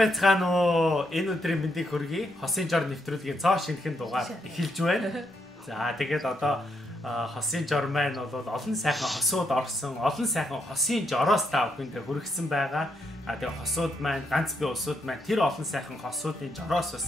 байцгаана уу? Энэ өдрийн мэндийг хүргэе. Хосын жор нэвтрүүлгийн цоо шинэхэн дугаар эхэлж байна. За тэгээд одоо хосын жор маань бол олон сайхан хосууд орсон. Олон сайхан хосын жороос та бүхэндээ хүргэсэн байгаа. А тэгээд хосууд маань ганц би усууд маань тэр олон сайхан хосуудын жороос бас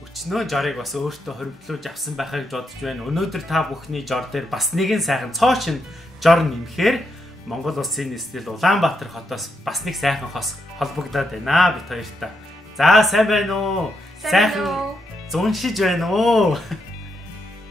өчнөө жорыг бас өөртөө хоригдлуулж авсан байхаа гэж бодож байна. Өнөөдөр та бүхний жор дээр бас нэгэн сайхан цоо шин жор нэмэхээр Монгол улсын нийслэл Улаанбаатар хотоос бас нэг сайхан хос холбогдоод байна бид хоёртай. За сайн байна уу? Сайхан зуншиж байна уу?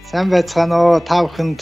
Сайн байцгаана уу? Та бүхэнд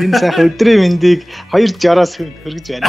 энэ сайхан өдрийн мэндийг хоёр жороос хөргөж байна.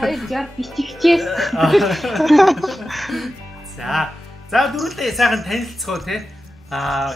Хоёр жор бичигчээс. За. За дөрүлээ сайхан танилццгоо те. Аа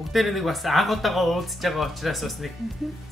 бүгдээр нэг бас анх удаага уулзж байгаа учраас бас нэг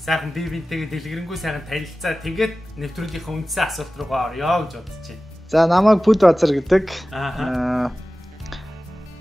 сайхан бие биентэйгээ дэлгэрэнгүй сайхан танилцаа тэгээд нэвтрүүлгийнхаа үндсэн асуулт руугаа орё гэж бодож байна. За намайг Бүд Базар гэдэг. Аа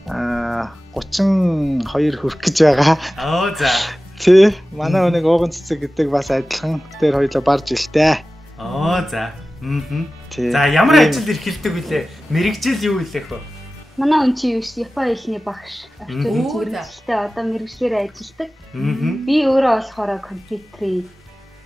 аа 32 хүрэх гэж байгаа. Оо за. Тий, манай нэг ууган цэцэг гэдэг бас адилхан дээр хоёлоо барж илтэй. Оо за. Аа. За ямар ажил эрхэлдэг вүлээ? Мэргэжил юу вүлээ хөө? Манай хүн чи юу ш Японы хэлний багш. Мэрэгчлээ одоо мэрэгчлэр ажилладаг. Би өөрөө болохоор компьютерийн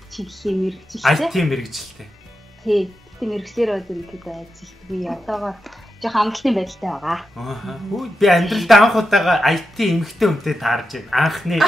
чиглэлийн мэрэгчлээ. IT мэрэгчлээ. Тий. Гэтэ мэрэгчлэр ерөнхийдөө ажилладаг. Би одоогоор жоох амралтын байдалтай байгаа. Аа. Би амьдралдаа анх удаага IT эмэгтэй хүнтэй таарж байна. Анхны.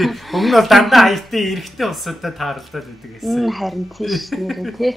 Тий. Өмнө бол дандаа IT эрэгтэй улсуудад тааралдаад байдаг гэсэн. Харин тийш нэрээ тий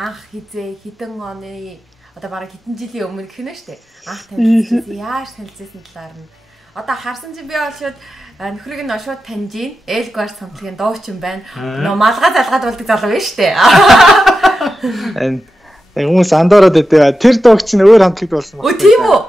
анх хизээ хідэн оны одоо бараг хэдэн жилийн өмнө гэх шүү дээ. Анх танилцсан яаж танилцсан талаар нь одоо харсан чи би бол шууд нөхрийг нь шууд таньж ийн. Элгвар самтлагын дуучин байна. Нөө малгай залгаад болдог залуу байна дээ. Энэ хүмүүс андуураад өгдөө. Тэр дууч нь өөр хамтлагд болсон байна. Өө тийм үү?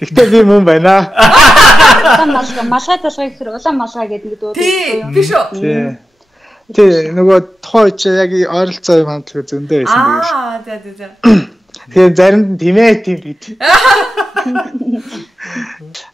Гэхдээ би мөн байна. Улаан малгай, малгай залгай гэхээр улаан малгай гэдэг нэг дуу. Тийм, биш үү? Тий, нөгөө тухайн үе чи яг ойролцоо юм хамтлаг зөндөө байсан байх. Аа, за за за. Тэгээ заримд нь тэмээ тийм бид.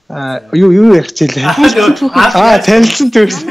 Аа, юу юу ярих чилээ. Аа, танилцсан төгс.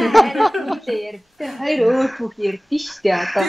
Тэр хоёр өөр түүх ярьдэн штэ одоо.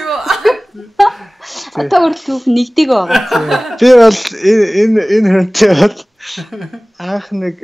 Одоо өөр түүх нэгдэг байгаа. Би бол энэ энэ хүнтэй бол анх нэг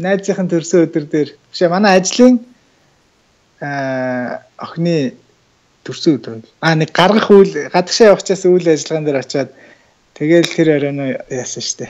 найзынхын төрсөн өдөр дээр биш манай ажлын охины төрсөн өдөр. Аа нэг гаргах үйл гадагшаа явахчаас үйл ажиллагаан дээр очиад тэгэл тэр оройно яасан штэ.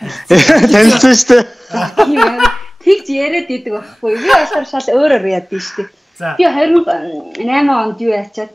Танилцсан штэ. Тэгж яриад идэг байхгүй. Би болохоор шал өөрөөр яадсан штэ. Би 2008 онд юу ячаад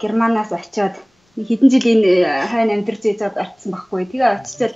Германаас очиод хэдэн жил энэ хойно амьдарч байгаад очсон байхгүй. Тэгээ очицал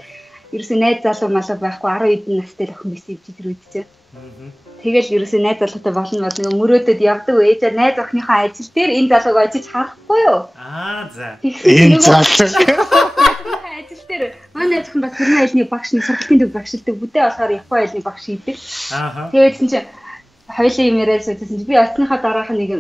ерөөсөө найз залуу малаа байхгүй 10 хэдэн настай охин байсан юм чи тэр үед чинь. Тэгэл ерөөсөө найз залуутай болно бол нэг мөрөөдөд явдаг ээж найз охиныхоо ажил дээр энэ залууг очиж харахгүй юу? Аа за. Энэ залуу. Ажил дээр манай охин бас Герман хэлний багш нэг сургалтын төв багшилдаг. Бүдээ болохоор Японы хэлний багш хийдэг. Аа. Тэгээдсэн чинь хоёлын юм яриад суудсан чинь би оцсныхаа дараах нэг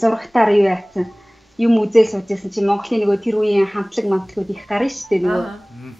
зурагтаар юу яатсан юм үзэл суужсэн чинь Монголын нөгөө тэр үеийн хамтлаг мамтлагууд их гарна шүү дээ нөгөө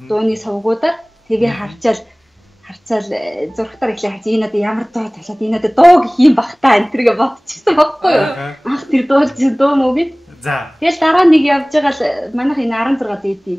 дууны сувгуудаар тэгээ харчаал харцаал э, зургатаар ихлэ хац энэ одоо ямар дуу талаад энэ одоо дуу гэх юм бах та энэ төргээ бодчихсон байхгүй юу? Анх тэр дуу дуу мөг за. Тэгэл дараа нэг явж байгаа л манайх энэ 16 дээдий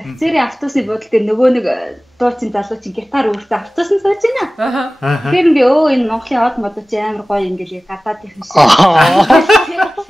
офицерийн автобусны буудлын дээр нөгөө нэг э, дуучин залуу чинь гитар өөртөө автобусанд сууж байна. Тэр би өө энэ Монголын хот модо чи амар гоё ингээл гадаадын шиг.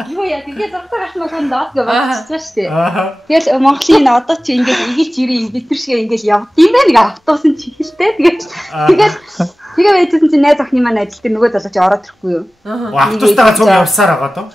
Юу яа тэгээ зургатаар гарах нь доод гэж бодчихсон шүү дээ. Тэгэл Монголын одоо чи ингээл игэлж ирээ бид нар шиг ингээл явд юм байна нэг автобусын чихэлтэй тэгээд тэгээд Тэгээ байжсэн чинь найз охины маань ажил дээр нөгөө залуу чи ороод ирэхгүй юу. Автобустайгаа цуг явсаар байгаа доо.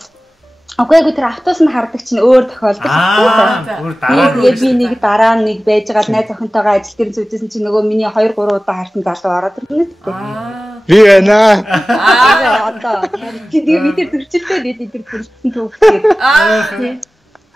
Үгүй ээ тэр автобусанд хардаг чинь өөр тохиолдол Аа, бүр дараа Тэгээ би нэг дараа нэг байж гал найз охинтойгоо ажил дээр зүудсэн чинь нөгөө миний 2 3 удаа харсан залуу ороод ирнэ гэдэг. Аа. Би байна. Аа одоо тэгээ би тэр төрчлөө дээ тэр төрсөн төвхтэй. Аа.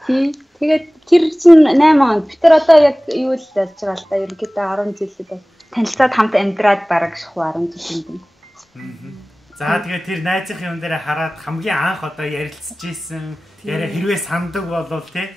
Тий. Тэгээд тэр чинь 8 он. Би тэр одоо яг юу л болж байгаа л да. Ерөнхийдөө 10 жилд танилцаад хамт амьдраад бараг шахуу 10 жил юм. За тэгээ тэр найзынхын юм дээр хараад хамгийн анх одоо ярилцж ийсэн яриа хэрвээ сандаг болвол тий.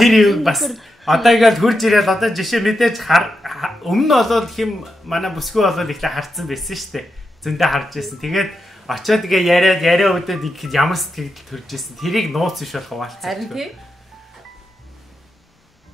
Тэр юу бас одоо ингээл хурж ирээд одоо жишээ мэдээж хар өмнө нь болоод хим манай бүсгүй болоод ихлэ харцсан байсан шүү дээ. Зөндөө харж ийсэн тэгээд очиод тэгээ яриад яриа өдөөд ихэд ямар сэтгэл төрж ийсэн тэрийг нууц биш болох хаваалцсан Харин тий.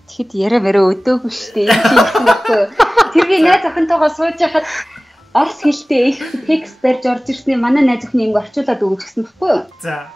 Тэгэхэд яриа мэрэ өдөөгүй шүү дээ. Энэ чинь гэсэн байхгүй. Тэргийн найз охинтойгоо сууж яхад орс хэлтэй их текст барьж орж ирсний манай найз охины юм орчуулад өгч гисэн байхгүй юу? за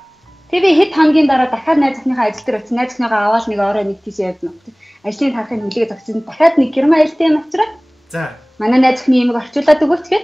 Тэгээ би хэд хоногийн дараа дахиад найз охиныхаа ажил дээр очив. Найз охиныхоо аваад нэг орой нэг тийш нь. Ажлын тарахыг хүлээгээд очив. Дахиад нэг герман айлтай юм авчраа. за Манай найз охины юм орчуулад өгөөч гэв.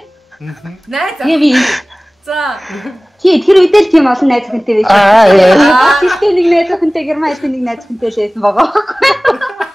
Найз. Тэгээ би За. тий тэр үедээ л тийм олон найз охинтой байж. Аа, яа. Тэгтээ нэг найз охинтой герман айлтай нэг найз охинтой л байсан байгаа байхгүй юу?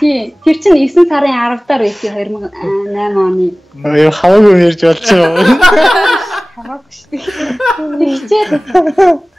Тий, тэр чинь 9 сарын 10 даар байсан 2008 оны. Юу хаваагүй ярьж болчихоо. Хамаагүй шүү. Тэгчээд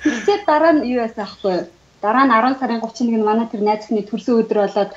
тэгчээд дараа нь юу яасан ахгүй юу? Дараа нь 10 сарын 31-нд манай тэр найз охины төрсөн өдөр болоод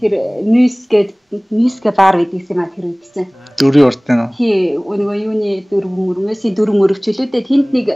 тэр мюс гээд мюс гэ бар гэдэг юм а тэр үед гэсэн. Дөрвийн урд нь. Тий, нөгөө юуны дөрөв мөрмөөсийн дөрөв мөрөвчлүүдээ тэнд нэг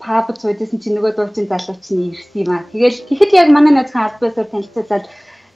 пабд суудсан чинь нөгөө дуучин залуу чинь ирсэн юм а. Тэгэл тэгэхэд яг манай найз хан албасаар танилцуулаад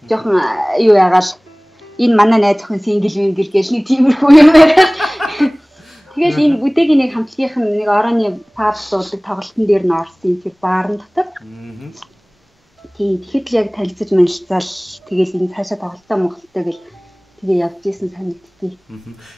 жоохон а, юу яагаал энэ манай найз охин сингл вингл гэж нэг тиймэрхүү юм яриад. Тэгэл энэ бүтэгийн нэг хамтлагийнх нь нэг орооны паб дуудаг тоглолтын дээр нь орсон тэр баарын дотор. Тийм тэгэхэд л яг танилцаж манилцаал тэгэл энэ цаашаа тоглолтоо Монголтой гэл тэгээ явж исэн санагдтыг.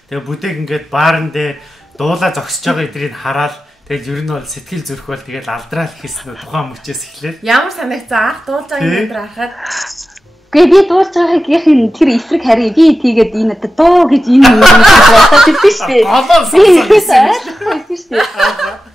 тэгээ бүдэг ингээд баарн дээр дуулаа зогсож байгаа эдрийг хараад тэгэл ер нь бол сэтгэл зүрх бол тэгэл алдраал хийсэн нь тухайн мөчөөс эхлэв Ямар санагцсан анх дуулж байгаа юм дээр харахад Гэ би дуулж байгаагийнх тэр эсрэг харъя. Би тийгээд энэ одоо дуу гэж энэ юм бодоод дээ. Голоо Би ойлгосон шүү дээ.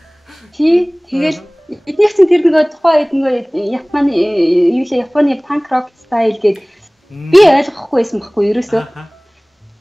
Тий тэгэл эднийх чинь тэр нөгөө тухайн үед нөгөө Японы юу лээ Японы панк рок стайл гээд би ойлгохгүй байсан байхгүй ерөөсөө.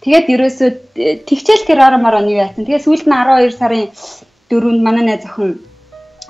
Тэгээд ерөөсөө тэгчээл тэр оромоор нь юу яасан. Тэгээд сүүлд нь 12 сарын 4-нд манай найз охин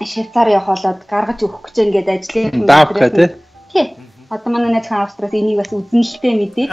Швейцар явах болоод гаргаж өгөх гэж ингээд ажлын Даавх гэх тий. Тий. Одоо манай найз хан Австраас энийг бас үзнэлтэй мэдээд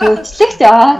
зөөчлөгч аа.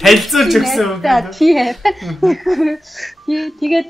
танилцуулж өгсөн үг Тий. Тий тэгээд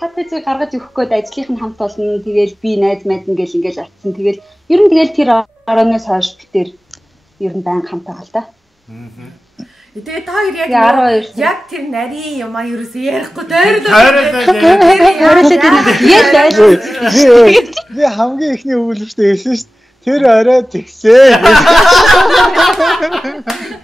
хатаж гаргаж өгөх гээд ажлынх нь хамт болно. Тэгээл би найз майдан гэл ингээл очсон. Тэгээл ер нь тэгэл тэр орооноос хойш битэр ер нь баян хамт байгаа л да. Тэгээ та хоёр яг Тэгээ 12 яг тэр нарийн юм а ерөөсөө ярихгүй тойрлоо. даа. Би би хамгийн ихний өгүүлбэртэй хэлсэн шүү дээ. Тэр орой тэгсээ.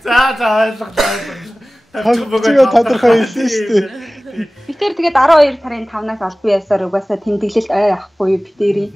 за за ойлголоо Тогтцоо тодорхой хэлсэн шүү дээ. Битэр тэгээд 12 сарын 5-наас албан ясаар угаасаа тэмдэглэлт ой авахгүй юу битэрий.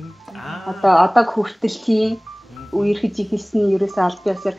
Одоо одоо хүртэл тийм үерхэж ихэлсэн ерөөсөө албан ясаар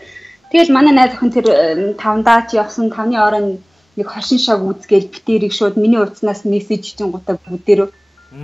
Тэгэл манай найз охин тэр 5-даа ч явсан 5-ны орон нэг хошин шог үзгээл битэрийг шууд миний утаснаас мессеж чинь гутаа бүгдээрөө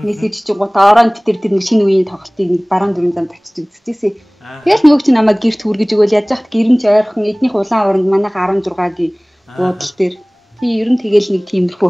мессеж чинь гутаа орон битэр тэр нэг шинэ үеийн тоглолтыг нэг баруун дөрвөн замд очиж үзчихсэн. Тэгэл нөгөө чи намайг гэрт хүргэж өгөөл. Яаж яхад гэрэн ч ойрхон эднийх улаан оронд манайха 16-гийн буудал дээр. Тий ер нь тэгэл нэг тиймэрхүү.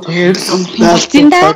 Даалцсан да.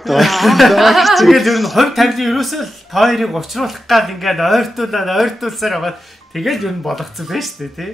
тэгээд ер нь хувь тавилын ерөөсөө та хоёрыг уулзруулах гал ингээд ойртуулаад ойртуулсаар байгаа тэгэл ер нь болгоцсон байж тээ тий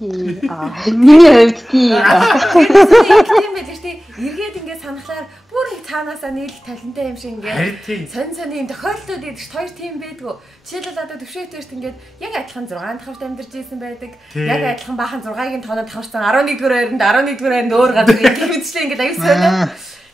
Тий. Аа миний хувьд тий. Тийм байх дээ. Эргээд ингээд санахлаар бүр их цаанаасаа нийлэх талантай юм шиг тийм. ингээд сонь сонь юм тохиолдлууд идэх хоёр тийм байдгүй. Жишээлбэл одоо төвшөөтөрт ингээд яг адилхан 6 давхарт амьдарч ирсэн байдаг. Тийм. Яг адилхан баахан 6-гийн тоног давхарсан 11-р байранд 11-р байранд өөр газар ингээд мэдчлээ ингээд аюу сонио.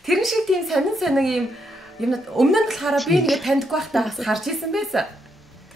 Тэрэн шиг тийм сонин сонин юм юмнууд өмнө нь болохоор би нэг таньдгүй байхдаа бас харж исэн байсан.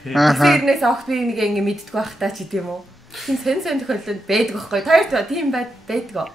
Тэгэхээр эрнээс огт би нэг ингэ мэддэггүй байхдаа ч гэдэм үү. Тийм сонь сонь тохиолдол байдаг байхгүй. Таарт тийм байд байдаг.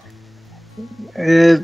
Э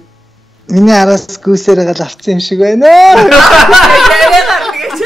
миний араас гүйсээр гал авцсан юм шиг байна. Яриагаар тэгэж.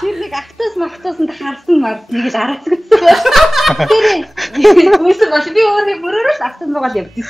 Тэр нэг автос мактосонд харсан мар нэг л араас гэсэн. Тэр үгүй бол би өөрөө бүрээр л автос байгаа л явдаг.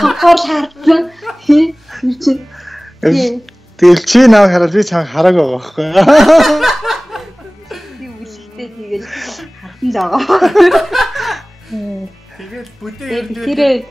Хонхоор шаардсан. Тий. Тэр чинь. Тэгэл чи намайг хараад би чамайг хараг байгаа байхгүй? Би үлдээ тэгэл хатан заагаа. Тэгээд бүдээ Тэр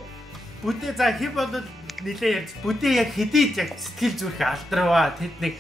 бүдээ за хив болоод нилээ ярьж бүдээ яг хэдий яг сэтгэл зүрх алдрава тэд нэг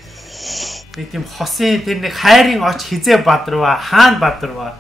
нэг тийм хосын тэр нэг хайрын оч хизээ бадрава хаана бадрава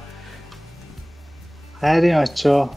хайрын очоо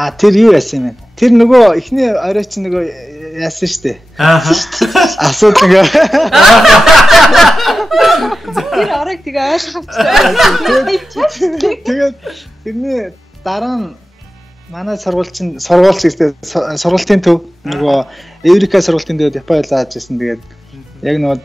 А тэр юу яасан юм бэ? Тэр нөгөө эхний орой чи нөгөө яасан штэ. Аа. Асууд нөгөө. Тэр оройг тэгээ авчихсан. Тэгээд тэрний дараа нь манай сургуульчин сургуульч гэдэг сургуулийн төв нөгөө Эврика сургуулийн төв Японд зааж ирсэн. Тэгээд яг нөгөө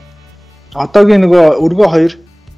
одоогийн нөгөө өргөө хоёр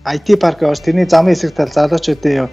IT парк явж тэрний замын хэсэг тал залуучуудын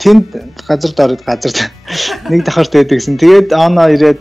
тэнд газар дорд газар нэг давхарт байдаг гэсэн. Тэгээд оноо ирээд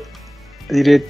ирээд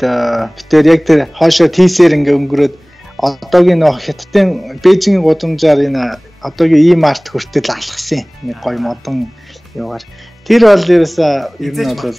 битээр яг тэр хоошо тийсээр ингээ өнгөрөөд одоогийн нөх хятадын Бээжингийн гудамжаар энэ одоогийн арт хүртэл алхсан нэг гоё модон юугаар. Тэр бол ерөөсөө ер нь бол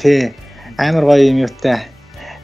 тий амар гоё юм юутай.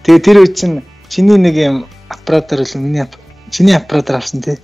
Тэгээ тэр үе чинь чиний нэг юм аппаратор л миний чиний аппаратор авсан тий.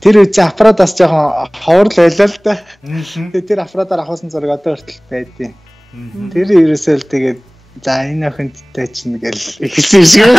Тэр үе чинь аппаратаас жоохон ховор л байлаа л да. Тэгээ тэр аппаратаар авахсан зураг одоо хүртэл байдیں۔ Тэр ерөөсөө л тэгээд за энэ охинтой чинь гэл ихсэн шиг.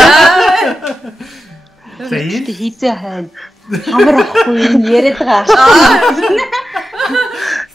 За энэ хийзээ хайна. Хамар ахгүй яриад байгаа.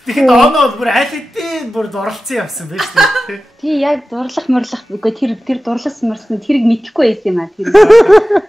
Тэгэхээр оноо бүр аль хэдийн бүр дурлцсан явсан байж тээ. Тий яг дурлах морлох үгүй тэр тэр дурласан мөрсөн тэрийг мэдэхгүй байсан юм аа тэр.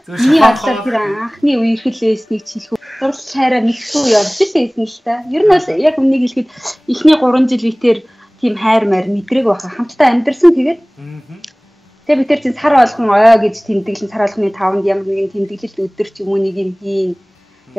Миний бодлоор тэр анхны үерхлээснийг чилхүү дурлал хайраа мэдхгүй явж байсан л та. Ер нь бол яг үнийг хэлэхэд эхний 3 жил битэр тийм хайр маяр мэдрэг баха хамтдаа амьдэрсэн тэгээд. Тэгээ бид тэр чинь сар болгон ой гэж тэмдэглэн сар болгоны 5-нд ямар нэгэн тэмдэглэлт өдөр ч юм уу нэг юм хийн.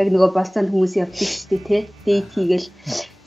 Яг нөгөө болцоонд хүмүүс явдаг шүү дээ тий. Дейт хийгээл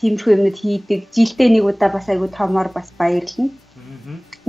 тиймэрхүү юмнууд хийдэг. Жилдээ нэг удаа бас айгүй томоор бас баярлна.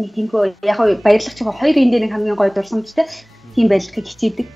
Нэг тиймхүү яг баярлах чинь хоёр эндээ нэг хамгийн гоё дурсамжтай тийм байдлыг хичээдэг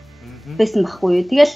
байсан байхгүй юу. Тэгэл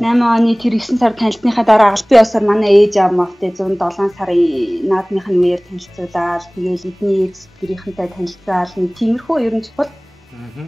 8 э, оны тэр 9 сар танилцсныхаа дараа албан ёсоор манай ээж аав мавтай 107 сарын наадмынх нь үеэр танилцуулаад тэгэл эдний ээж гэрийнхэнтэй танилцаал нэг тиймэрхүү ер нь чухал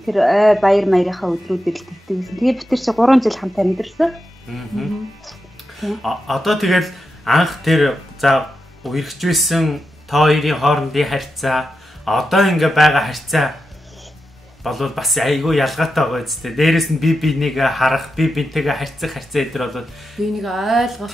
тэр ой баяр маярынхаа өдрүүдэл тэгдэгсэн. Тэгээ бид тэр чи 3 жил хамт амьдэрсэн. Одоо тэгэл анх тэр за үерхж байсан та хоёрын хоорондын харьцаа одоо ингээ байгаа харьцаа болвол бас айгүй ялгаатай байгаа үстэй. Дээрээс нь би бинийг харах, би бинтэйгээ харьцах харьцаа эдэр болоод би нэг ойлгох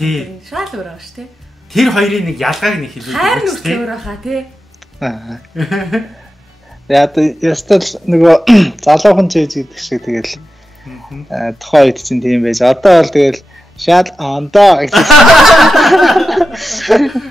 шал өөр байгаа шүү, тэ. Тэр хоёрын нэг ялгааг нэг хэлээ. Хайр нүртэй өөр байгаа, тэ. Яг ястал нөгөө залуухан чийж гэдэг шиг тэгэл тухайн үед чинь тийм байж. Одоо бол тэгэл Шал ондоо гэсэн.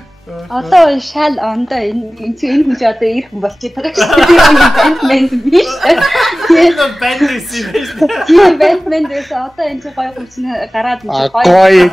Одоо шал ондоо энэ энэ хүн чи одоо ирэх хүн болчих байгаа шүү дээ. Мэнд биш. Тийм юм байна. Тийм мэнд байсан. Одоо энэ чи гоё хүн чинь гараад энэ гоё.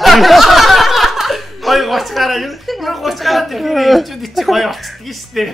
Гоё гоч гараа юу? Юу гоч гараа тэр юмчуд чи гоё болчихдгийг шүү дээ.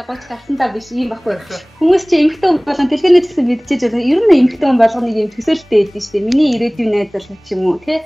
Яг гоч гарсан та биш юм баггүй. Хүмүүс чи эмхтэн хүн болгон дэлгэнэ гэсэн мэдчихэж байна. Ер нь эмхтэн хүн болгоныг юм төсөөлттэй байдсан шүү дээ. Миний ирээдүйн найз ч юм уу тий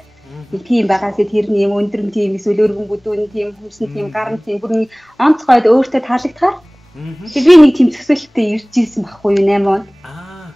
нэг тийм байгаас тэрний юм өндрөн тийм эсвэл өргөн бүдүүн тийм хүмсэн тийм гарн тийм бүр нэг онцгойд өөртөө таалагдахаар би нэг тийм төсөөлтөд ирж ирсэн байхгүй юу 8 он. Аа.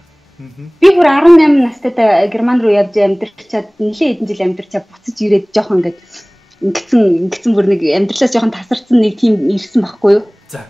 Би бүр 18 настайдаа Герман руу явж амьдарчаад нэлээд хэдэн жил амьдарчаад буцаж ирээд жоох ингээд ингэсэн ингэсэн бүр нэг амьдралаас жоохон тасарсан нэг тийм ирсэн байхгүй юу? За.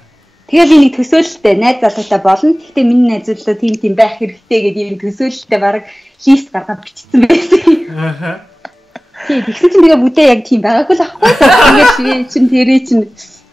Тэгээ би нэг төсөөлөлтөй найз залуутай болно. Гэхдээ миний найз залуу тийм тийм байх хэрэгтэй гэдэг юм төсөөлөлтөй баг лист гаргаад бичсэн байсан. Аа Тий, тэгсэн чинь тэгээ бүдээ яг тийм байгаагүй л ахгүй. Ингээд би чинь тэрий чинь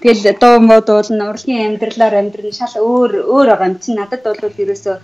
тэгэл дуу мод уулна урлагийн амьдралаар амьдрын шал өөр өөр байгаа юм чинь надад бол ерөөсөө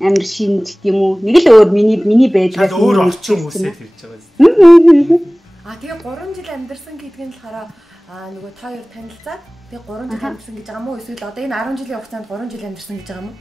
амир шинж гэдэг юм уу нэг л өөр миний миний байдгаас өөр орчин хүмүүсээ хэлж байгаа юм. А тэгээ 3 жил амьдарсан гэдг нь болохоор а нөгөө та хоёр танилцаад тэгээ 3 жил амьдарсан гэж байгаа мó эсвэл одоо энэ 10 жилийн хугацаанд 3 жил амьдарсан гэж байгаа мó?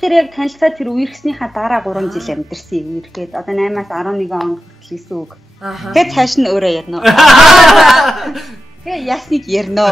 Тэр яг танилцаад тэр үерхснийхаа дараа 3 жил амьдарсан юм ирэхэд одоо 8-аас 11 он хүртэл гэсэн үг. Тэгээд цааш нь өөрөө ярина. Тэгээ ясныг ярина.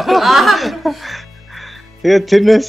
Тэгээд тэрнээс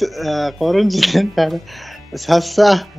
3 жилийн дараа салсаа.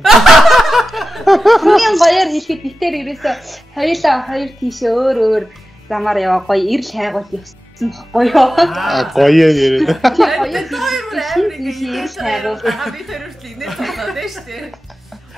Хамгийн гоёор хэлэхэд битээр ерөөсө хоёулаа хоёр тийшээ өөр өөр замаар яваа гоё ирэл хайгуул явсан гоё. А гоё яриад. Гоё хоёр бүр амар ингэ ирэл хайгуул. А би тэр үртэл инээ цогцоод байж тээ.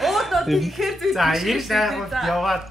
Өөдөө тэгэхээр зүй. За 98-нд яваад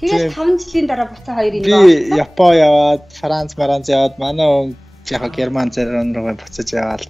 Тэгээд 5 жилийн дараа буцаа хоёрын би Япон яваад, Франц, Маранц яваад манай хүн яг Герман зэрэг руу буцаж яваад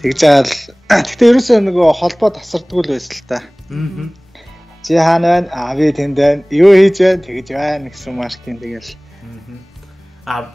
тэгж яал гэхдээ ерөөсөө нөгөө холбоо тасардгүй л байсан л та. Аа. Чи хаана байна? Аа би тэнд байна. Юу хийж байна? Тэгж байна гэсэн маркетинг тэгэл. А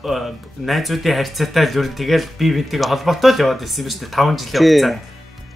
найзуудын харьцаатай л ер нь тэгэл би бинтийг холбоотой л яваад ирсэн юм шүү дээ 5 жилийн хугацаанд.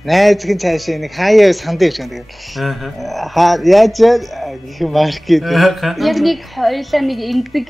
Найзгийн цаашаа нэг хаяа сандыг гэж тэгэл. Аа яаж гэх маркет. Яг нэг хоёлаа нэг ингэдэг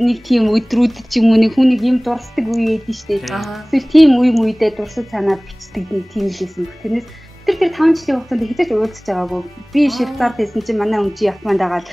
нэг тийм өдрүүд ч юм уу нэг хүнийг юм дурсдаг үе шүү дээ. Эсвэл тийм үе мүйдээ дурсаж санаад бичдэг нэг тийм л байсан. Тэрнээс тэр тэр 5 жилийн хугацаанд хязгаарч уулзаж байгаагүй. Би Швейцарт байсан чинь манай өмчи Японд агаад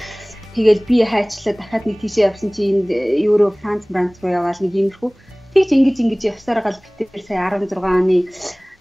Тэгэл би хайчлаа дахиад нэг тийшээ явсан чи энд Евро Франц Франц руу яваал нэг иймэрхүү. Тэгж ингэж ингэж явсараа гал битээр сая 16 оны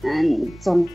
100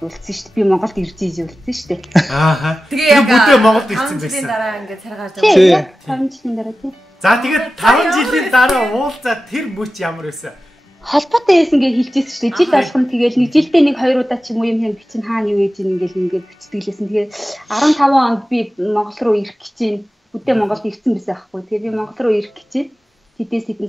үлдсэн шүү дээ. Би Монголд ирж ийж үлдсэн шүү дээ. Аа. Тэгээ яг бүдээ Монголд ирсэн жилийн байсан. дараа ингээд царгаарж Тийм, байгаа. 5 жилийн дараа тийм. За тэгээд 5 жилийн дараа уулзаа тэр мөч ямар байсан? холбоотой байсан гэж хэлжсэн шүү дээ. Жил болгон тэгэл нэг жилдээ нэг хоёр удаа ч юм уу юм юм бичин хаана юу ээж ингээл ингээд бичтгэлээсэн. Тэгээ 15 онд би Монгол руу ирэх гэж байна. Бүдээ Монголд ирсэн байсан байхгүй. Тэгээ би Монгол руу ирэх гэж байна. Тэдээс хэдэн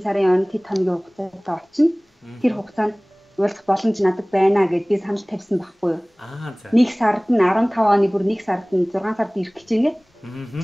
сарын өмнө тэд хамгийн хугацаатай очино. Тэр хугацаанд уулзах боломж надад байна гэд би санал тавьсан байхгүй юу. Аа за. Нэг сард нь 15 оны бүр нэг сард нь 6 сард ирэх гэж байна. Аа.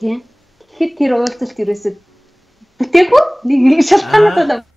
Тийм. Тэгэхэд тэр уулзалт ерөөсөд бүтээгүй нэг нэг.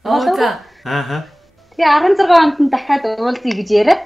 Оо за. Аа. Тэгээ 16 онд нь дахиад уулзъя гэж яриад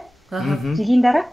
жилийн дараа.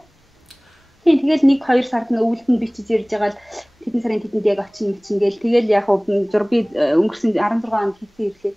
Тийм тэгэл 1 2 сард нь өвөлд нь бичиж ярьж байгаа л тэдэн сарын тэдэнд яг очин мчин гээл тэгэл яг зур би өнгөрсөн 16 онд хийсэн ирлээ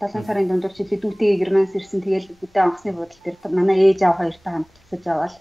7 сарын дундуур ч хэлээ дүүтэйгээ германс ирсэн тэгэл бүдэ онгоцны буудал дээр манай ээж аав хоёртай хамт тусаж аваад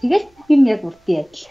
тэгэл юм яг урдын адил.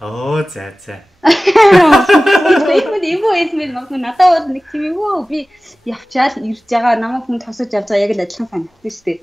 Оо за за. Эймэд эймүү эймэд мах надад бол нэг тийм юу би явчаал ирж байгаа намайг хүн тосож явж байгаа яг л адилхан санагдсан шүү дээ.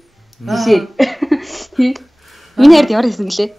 Жишээ. Миний хайрд ямар хийсэн гэлээ?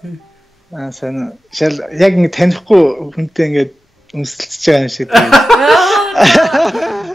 Аа сайн. Шал яг ингэ танихгүй хүнтэй ингээд өмсөлдөж байгаа юм шиг.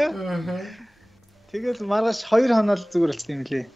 Тэгэл маргааш 2 хоноо л зүгээр болчихсон юм лээ.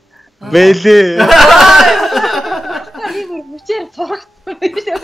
Бэлээ. Би бүр бүчээр цурагцсан байж тээ.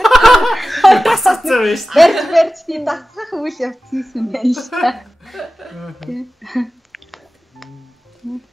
Тасцсан байж. Барьж барьж тийм дасгах үйл явцсан юм байна шүү.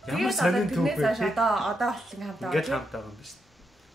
Ямар түүх вэ? Тэрнээс одоо одоо болтон хамтаа. Ингээд хамт байгаа юм биш.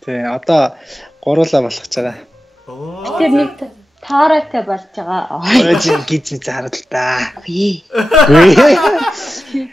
Тий, одоо гуруула болгож байгаа. Оо. Тэр нэг таараатай болж байгаа. Өөж гизм зарал да. Үгүй.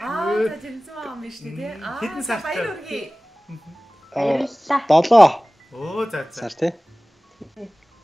Аа за жинсэн байгаа юм биш те? Аа Хэдэн сартай? баяр үргээ. Баярлалаа. 7 Оо за за. сар тий.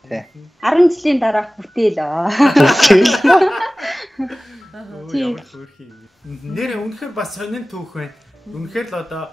10 жилийн дараах бүтээл. Оо, Ямар хөөрхий. Нэр үнэхээр бас сонин түүх байна. Үнэхээр л одоо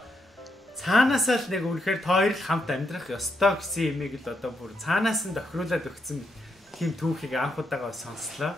цаанаасаа л нэг үнэхээр тоор л хамт амьдрах ёстой гэсэн юмыг л одоо бүр цаанаас нь тохируулаад өгсөн тийм түүхийг анх удаага сонслоо.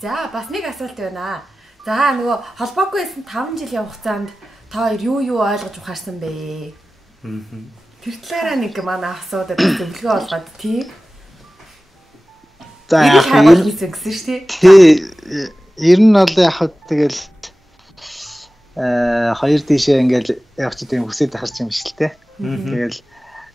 За бас нэг асуулт байна. За нөгөө холбоогүй байсан 5 жилийн хугацаанд та хоёр юу юу ойлгож ухаарсан бэ? Тэр талаараа нэг манай асуудаг зөвлөгөө олгоод тий. За яг ер- хийсэн гэсэн шүү дээ. тий ер нь бол яг тэгэл э хоёр тийшээ ингээл явах чинь тийм хүсэж тахарч юм шиг л те. Тэгэл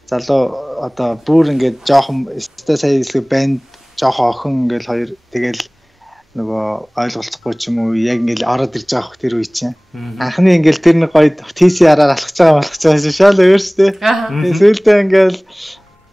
залуу одоо бүр ингээд жоохон өстой сая хэсэг банд жоохон охин ингээл хоёр тэгэл нөгөө ойлголцохгүй ч юм уу яг ингээл ороод ирж байгаа хөх тэр үе чинь. Анхны ингээл тэр нэг гоё TC-араар алхаж байгаа болгож байгаа шал өөрсдөө. Сүүлдээ ингээл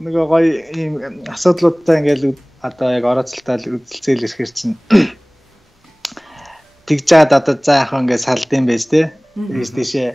нөгөө гоё ийм асуудлуудтай ингээл одоо яг орооцолтол үзэлцээл ирэхэр чинь тэгжээд одоо за яг ингээд салдсан байж тээ. Тэгээс тийшээ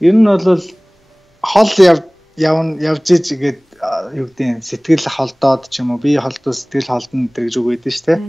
ер нь бол хол явж иж гээд а, юу гэдэг сэтгэл холдоод ч юм уу би холдоо сэтгэл холдно гэж үг өгдөө шүү дээ.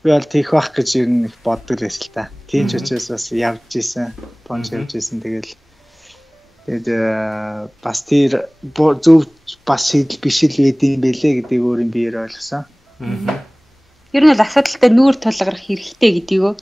Би бол тийх байх гэж ер нь их боддог л байсан л та. Тийм ч учраас бас явж исэн, понч явж исэн тэгэл тэгээд бас тэр зөв бас шийдэл биш л байдсан байлээ гэдгийг өөрийн биеэр ойлгосон. Ер нь бол асуудалтай нүүр тулгарх хэрэгтэй гэдгийг.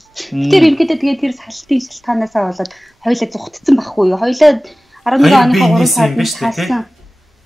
Тэр ерөнхийдөө тэгээ тэр салтын шалтгаанаас болоод хоёлаа зүгтцсан байхгүй юу? Хоёлаа 11 Хоёр оны бие 3 нийсэн сард юм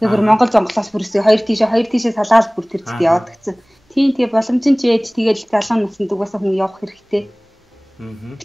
Тэгээ бүр Монгол зонголоос бүрсээ хоёр тийшээ хоёр тийшээ салаад бүр тэр Аа. яваад гисэн. Тийм тэгээ боломжтой ч ээж тэгэл залуу наснд угаасаа хүн явах хэрэгтэй.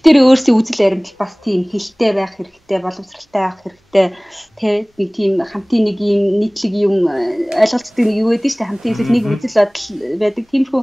Тэр өөрсдийн үзэл баримтал бас тийм хилтэй байх хэрэгтэй, боловсралтай байх хэрэгтэй. Тэ нэг тийм хамтын нэг юм нийтлэг юм э, ойлголцдог нэг юу гэдэг чинь хамтын нэг үзэл бодол байдаг. Тиймэрхүү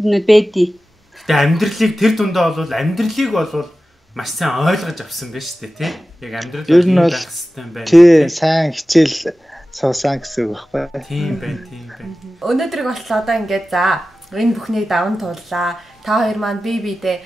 юмнууд байдий. Тэгээ амьдралыг тэр дундаа бол амьдралыг бол маш сайн ойлгож авсан байж тээ тий. Яг амьдрал ер нь бол байна. Тий, сайн хичээл суусан гэсэн үг байхгүй. Тийм байна, тийм байна. Өнөөдрийг болтлоо одоо ингээд за энэ бүхнийг даван тууллаа. Та хоёр маань бие биедээ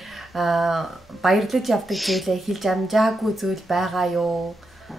баярлаж явдаг зүйлээ хэлж амжаагүй зүйл байгаа юу?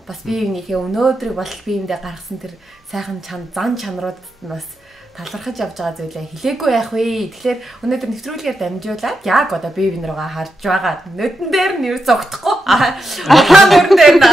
Бас би юунийхээ өнөөдрийг бол би юмдээ гаргасан тэр сайхан чан зан чанарууд бас талархаж явж байгаа зүйлээ хэлээгүй яах вэ? Тэгэхээр өнөөдөр нэвтрүүлгээр дамжуулаад яг одоо би бин руугаа харж байгаа. Нүдэн дээр нь юу зогтохгүй. Аа нүдэн дээр нь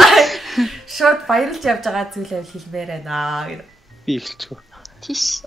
шууд баярлж явж байгаа зүйлээ хэлмээр байна. Би эхэлчихв. Тийш.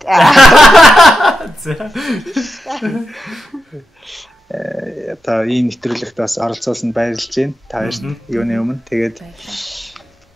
Э та энэ нэвтрүүлэгт бас оролцуулсанд баярлж байна. Та хоёрт юуны өмнө тэгээд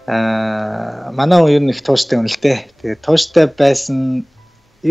аа манай хүн ер нь их тууштай дээ. Тэгээд тууштай байсан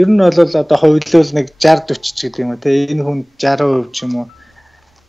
ер нь бол одоо хувьлуул нэг 60 40 ч гэдэг юм уу те энэ хүн 60% ч юм уу?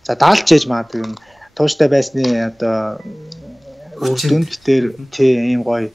За даалж ээж магадгүй юм. Тууштай байсны одоо үрдүнд битэр тий ийм гоё.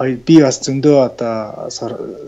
Ой би бас зөндөө одоо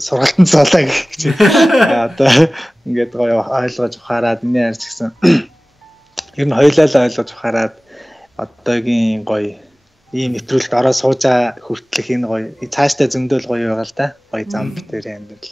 сургалтанд цаалаа гэж. Одоо ингээд гоё ойлгож ухаарад энэ ярьж гисэн ер нь хоёлаа л ойлгож ухаарад одоогийн гоё ийм нэвтрүүлэгт ороо суужаа хүртлэх энэ гоё цаашдаа зөндөл гоё байгаа л да гоё зам битэр амьдрал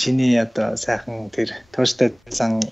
чиний одоо сайхан тэр тууштай зан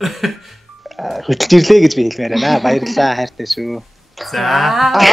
хөтлж ирлээ гэж би хэлмээр байна баярлалаа хайртай шүү За.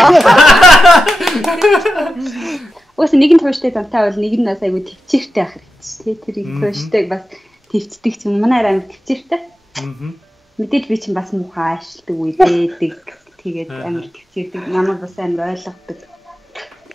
Ус нэгэн тууштай замтай бол нэг нь бас айгүй төвчээртэй ах хэрэгтэй. Тэ тэрийг тууштай бас төвчдөг юм. Манай арай төвчээртэй. Аа. Мэдээж би чинь бас муухай аашилдаг үе дээдэг. Тэгээд амар төвчээрдэг. Намайг бас амар ойлгодог.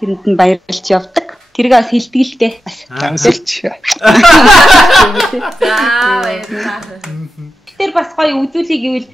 Тэрэнд нь баярлж явдаг. Тэрийг бас дээ. Бас амсалч. За баярлалаа. Тэр бас гоё үзүүлэг гэвэл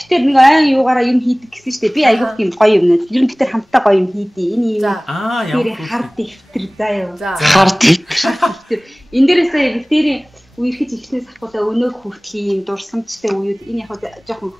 Гэтэр нэг айн юугаараа юм хийдэг гэсэн штеп. Би айгүйх юм гоё юм нэ. Ер нь гэтэр хамтаа гоё юм хийдий. Энэ юм. Аа ямар хар дэвтэр заа юу. Хар дэвтэр. Энд дээрээсээ битэрийн үерхэж ихснээс ахгүйдаа өнөөх хүртэл юм дурсамжтай үеуд энэ яг жоохон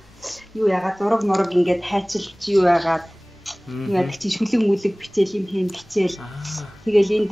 юу яагаад зураг мураг ингээд хайчилж юу яагаад? Ингээд чи шүлэг мүлэг бичээл юм хэм бичээл. Тэгэл энд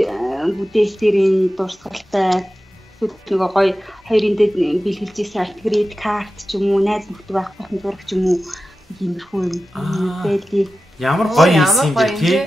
бүдээл дээрийн дурсгалтай нөгөө гоё хоёрын дэд бэлгэлж ийсэн альтгрид карт ч юм уу найз нөхдөд байх бахан зураг ч юм уу. Иймэрхүү юм байдгийг. Ямар гоё юм бэ тий?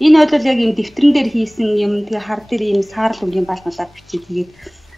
Энэ бол яг юм дэвтэрэн дээр хийсэн юм. Тэгээ хар дээр юм саарл өнгийн балмалаар бичиж тэгээд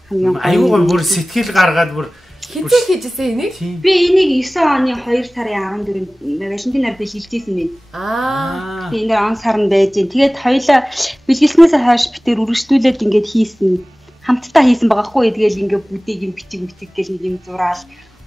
хамгийн гоё аюугаа бүр сэтгэл гаргаад бүр хизээ хийжсэн энийг би энийг 9 оны 2 сарын 14-нд Валентинаар бэлгэлжсэн юм. Аа. Би энэ он сарнд байж гин. Тэгээд хоёлаа бэлгэлснээс хойш би тэр үргэлжлүүлээд ингээд хийсэн хамтдаа хийсэн байгаа хгүй тэгэл ингээ бүдийг юм бичиг мэтиг гэл нэг юм зураал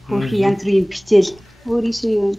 хөрхи янз бүрийн бичээл өөрийн шиг юм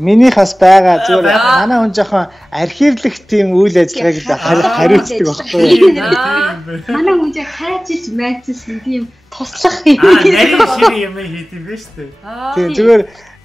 миний хас байгаа зүгээр манай хүн жоохон архивлах тийм үйл ажиллагаа гэдэг хариуцдаг байхгүй юу? Манай хүн яг хайчилж майчилсан тийм туслах юм. Аа нарийн шир юм хийдэм байж тээ. Тийм зүгээр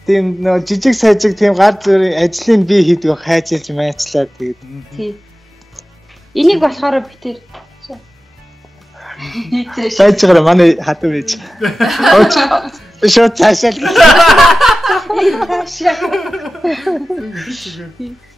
тийм нөө жижиг сажиг тийм гар зүрийн ажлыг би хийдэг хайчилж майчлаад тэгээд. Тийм. Энийг болохоор би тэр Байж байгаа манай хатуу байж. Шот цаашаа.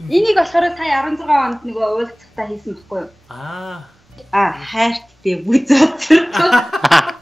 Энийг болохоор сая 16 онд нөгөө уулзалтаа хийсэн байхгүй юу? Аа. Аа, хайрт дээ бүзөөд.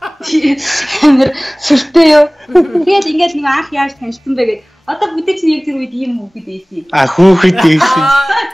Амар сүртэй юу? Тэгээд ингээд нэг анх яаж танилцсан бэ гэдэг Одоо бүдээ чинь яг тэр үед ийм хүүхэд байсан. А хүүхэд байсан.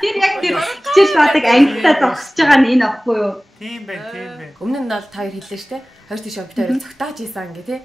Тэр яг тэр хичээл бадаг ангитаа зогсож байгаа нь энэ аахгүй юу? Тийм байна, тийм байна. Өмнө нь бол та хоёр хэллээ штэ. Хоёр тийш бид хоёр цогтааж ийсэн гээ тий.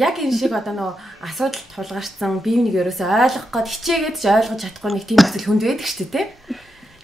Яг энэ шиг одоо нөө асуудал тулгарсан бие биенийг ерөөсөө ойлгох гээд хичээгээд ч ойлгож чадахгүй нэг тийм зүйл хүнд байдаг штэ тий.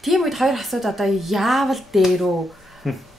Тийм үед хоёр асууд одоо яавал дээрөө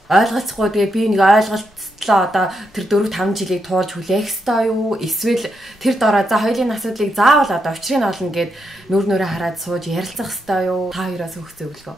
ойлголцохгүй тэгээ би нэг ойлголцлоо одоо тэр 4 5 жилийг туулж хүлээх ёстой юу? Эсвэл тэр дороо за хоёулын асуудлыг заавал одоо учрыг нь олно гэд нүр нүрэ хараад сууж ярилцах ёстой юу? Та хоёроос өгөх зөвлөгөө.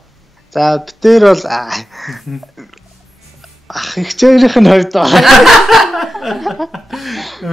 За битэр бол ах ихчээрийнх нь хувьд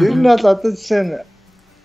ер нь бол одоо жишээ нь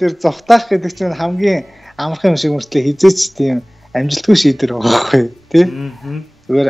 тэр зогтаах гэдэг чинь хамгийн амархан юм шиг мөртлөө хизээч тийм амжилтгүй шийдвэр байгаа байхгүй тий. Зүгээр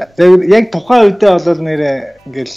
яг тухайн үедээ бол нэрээ ингээл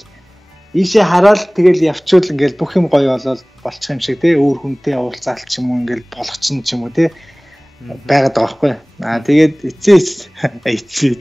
ийшээ хараад тэгэл явчвал ингээл бүх юм гоё болол болчих юм шиг тий өөр хүнтэй уулзаалт ч юм уу ингээл болгочин ч юм уу тий байгаад байгаа байхгүй. Аа тэгээд эцээ эцээ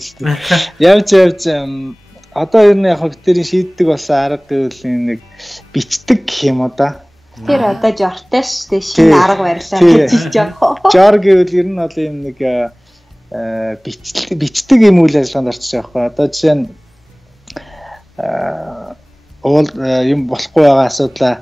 явж явж одоо ер нь яг битэрийн шийддэг болсон арга гэвэл нэг бичдэг гэх юм уу да. Тэр одоо жортой шүү дээ. Шинэ арга барилаа гэж явах. Жор гэвэл ер нь бол юм нэг бичдэг бичдэг юм үйл ажиллагаанд орчих жоохгүй. Одоо жишээ нь уул юм болохгүй байгаа асуудлаа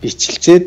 бичлцээд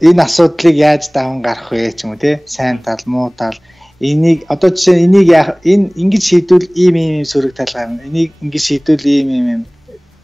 энэ асуудлыг яаж даван гарах вэ ч юм уу те сайн тал муу тал. Энийг одоо жишээ энийг яах энэ ингэж шийдвэл ийм ийм сөрөг тал гарна. Энийг ингэж шийдвэл ийм ийм ийм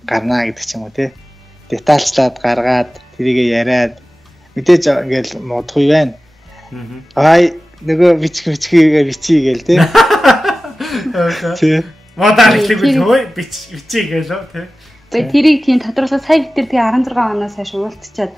гарна гэдэг ч юм уу те детальчлаад гаргаад тэрийг яриад мэдээж ингээл модхгүй байна. Аа нөгөө бичих бичгийг бичиж гээл те тий модаар хэлэх үү бич бичиж гээл те Тэгээ тэрийг тийм тодорхойлол сая битэр тэгээ 16 оноос хойш уултчаад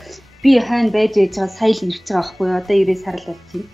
би хойно байж ээж байгаа сая л ирж байгаа байхгүй одоо 90 сар л болчихно.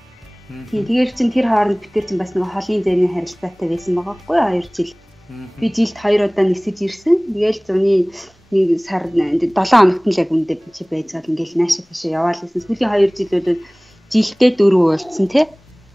Тийм тэгээд чин тэр хооронд битэр чин бас нэг холын зэний харилцаатай байсан байгаа байхгүй 2 жил. Би жилд 2 удаа нисэж ирсэн. Тэгээл зуны нэг сар 7 хоногт л яг үндэ чи байж байгаа ингээл наашаа тийш яваал гэсэн. Сүүлийн 2 жилүүдэд жилдээ 4 уулцсан тий.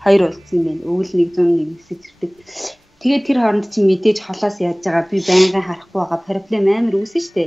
2 уулцсан байна. Өвөл 101 нисэж ирдэг. Тэгээд тэр хооронд чи мэдээж холоос яаж байгаа? Би байнгын харахгүй байгаа. Проблем амар үүсэн штэ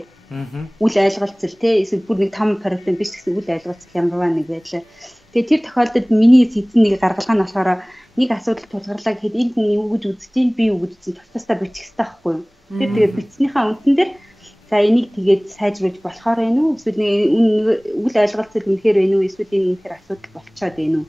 үл ойлголцол те эсвэл бүр нэг том проблем биш гэсэн үл ойлголцол ямарваа нэг байдлаар тэгээ тэр тохиолдолд миний эзэн нэг гаргалгаа нь болохоор нэг асуудал тулгарлаа гэхэд энд нь юу гэж үзэж чинь би юу гэж үзэж тус тустай бичих хэрэгтэй байхгүй юу? Тэр тэгээ бичснийхаа үндэн дээр за энийг тэгээд сайжруулж болохоор байна уу? Эсвэл нэг үл ойлголцол үнэхээр байна уу? Эсвэл энэ үнэхээр асуудал болцоод байна уу?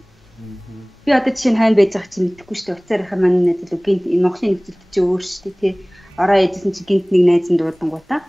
Би одоо жишээ нь хайнд байж байгаа чинь мэдэхгүй шүү дээ. Уцаарынхаа маань найз л гинт Монголын нөхцөлд чи өөр шүү дээ тий. Ороо яжсэн чи гинт нэг найз нь дуудангуудаа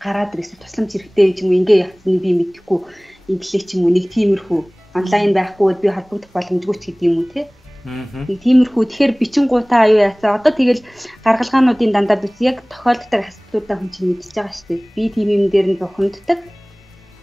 гараад ирсэн тусламж хэрэгтэй юм ингээ явцсан би мэдэхгүй. Инглиш ч юм уу нэг тиймэрхүү онлайн байхгүй би холбогдох боломжгүй ч гэдэг юм уу те нэг тиймэрхүү. Тэгэхээр бичингуудаа аюу яцаа одоо тэгэл гаргалгаануудын дандаа бич яг тохиолддог асуудлуудаа хүн чинь мэдчихэж байгаа шүү дээ. Би тийм юм дээр нь бухимддаг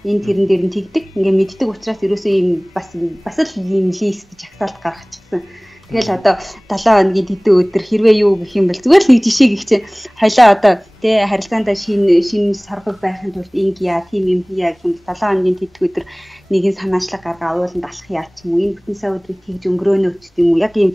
энэ тэрэн дээр нь тэгдэг. Ингээ мэддэг учраас ерөөсөө ийм бас бас л ийм лист жагсаалт гаргачихсан Тэгэл одоо 7 хоногийн тэдэн өдөр хэрвээ юу гэх юм бол зүгээр л нэг жишээ гэх чинь. Хоёлаа одоо тий харилцаандаа шинэ шинэ саргаг байхын тулд инг яа тийм юм яа гэх юм 7 хоногийн тэдэн өдөр нэгэн санаачлаг гаргаа ууланд алах яа ч юм уу? Энэ бүтэн сая өдрийг тэгж өнгөрөөнө ч юм уу? Яг ийм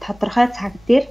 тодорхой цаг дээр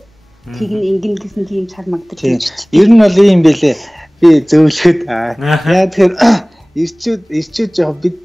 тийг нь ингэн гэсэн тийм цаг магдаж байна. Ер нь бол ийм байлээ. Би зөөлөхөд яа тэгэхээр ирчүүд ирчүүд яг бид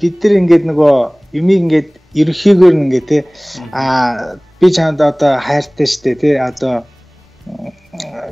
бид нар ингээд нөгөө юмыг ингээд ерөнхийдөө ингээ те а би чанд одоо хайртай штэ те одоо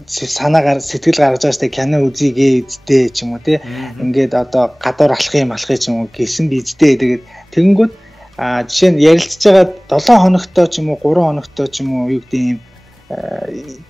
санаагаар сэтгэл гаргаж байгаа штэ кино үзье гэдтэй ч юм уу те ингээд одоо гадуур алах юм алах юм уу гэсэн бидтэй тэгээд тэгэнгүүт а жишээ нь ярилцж байгаа 7 хоногтой ч юм уу 3 хоногтой ч юм уу юу гэдэг юм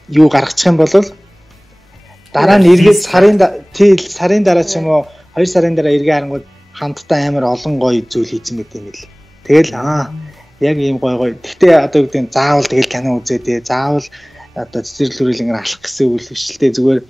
юу гаргачих юм бол дараа нь эргээд сарын тий сарын дараа ч юм уу 2 сарын дараа эргээ харангууд хамтдаа амар олон гоё зүйл хийсэн мэт юм бэл. Тэгэл аа яг ийм гой гой. Гэхдээ одоо гэдэг нь заавал тэгэл кино үзээ дээ. Заавал одоо цэцэрлэг хүрээлэнгээр алах гэсэн үйл хвшилтэй зүгээр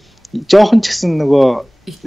жоохон ч гэсэн нөгөө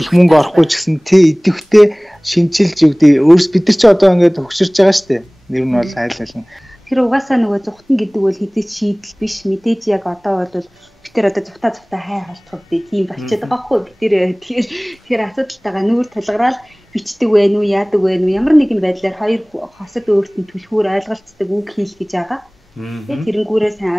их мөнгө орохгүй ч гэсэн тий идэвхтэй шинжилж өгдөө. Өөрс бид нар ч одоо ингээд хөгшөрч байгаа шүү дээ. Нэр нь бол айл алан. Тэр угаасаа нөгөө зүхтэн гэдэг бол хэдий шийдэл биш. Мэдээж яг одоо бол битэр одоо зүхтаа зүхтаа хай халтхав дээ. Тийм болчиход байгаа хгүй. Битэр тэгэхээр тэгэхээр асуудалтайгаа нүүр талгараад бичдэг вэ нү яадаг вэ нү ямар нэгэн байдлаар хоёр хосод өөрт нь түлхүүр ойлголцдог үг хийх гэж байгаа. Тэгээ тэрэнгүүрээ сайн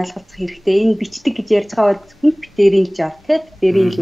ойлголцох хэрэгтэй. Энэ бичдэг гэж ярьж байгаа бол зөвхөн битэрийн жар тий битэрийн л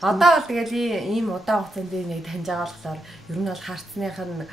Одоо бол тэгэл ийм удаан хугацаанд нэг таньж байгаа болохоор ер нь бол харцных нь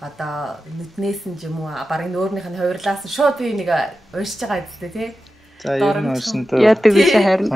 одоо нүднээс нь юм уу барыг нөөрнийх нь хувирлаас шууд би нэг ууршиж байгаа гэдэг тий. За ер нь уурсан дөө. Яадаг биш харин.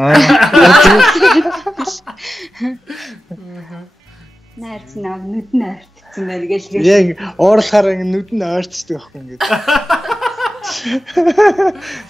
Найрч нэг нүд нь ойртсон байна гэж хэлээ. Яг уурлахаар нүд нь ойртцдаг байхгүй ингээд.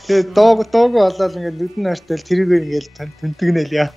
Тэгээ дууг дууг болоод ингээд нүд нь ойртол тэрийг ингээд төнтгнээл яа.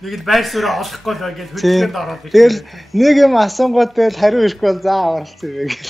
Нэг л байр суурь олохгүй л байгаад хөдөлгөөнд ороод ирсэн. Тэгэл нэг юм асуунгууд тэгэл хариу ирэхгүй бол заа оролцсон юм. Гэж.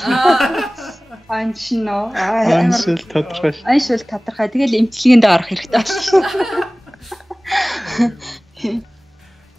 Аншно. Аншил тодорхой. Аншил тодорхой. Тэгэл эмчилгээнд орох хэрэгтэй байна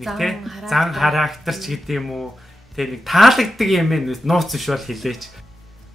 нэг тий зан характер ч гэдэг юм уу? Тий нэг таалагддаг юм ээ нууц биш бол хилээч.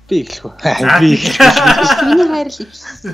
Би эхлэх үү? Би эхлэх. миний хайр л эхэлсэн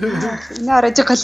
энэ орож гал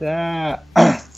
за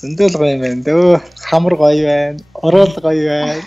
Зөндөл гоё юм байна. Дөө хамар гоё байна. Орол гоё байна.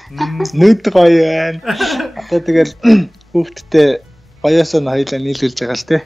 Нүд гоё байна. Одоо тэгэл хүүхдтэй гоёосоо нь хоёлаа нийлүүлж байгаа л те.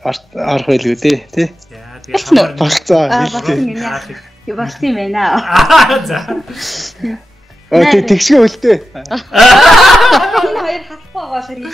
Арах байлгүй дээ тий. Яа тэгээ хамар болцоо хэлээ. Юу болт юм байна аа. За. Аа тэг тэгшгээ үлдээ. Энэ хоёр халахгүй байгаа хэрэг.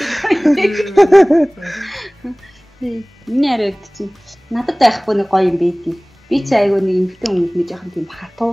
Миний арайд чинь надад байхгүй нэг гоё юм байдгийг. Би ч айгүй нэг эмгтэн хүн нэг жоохон тийм хатуу.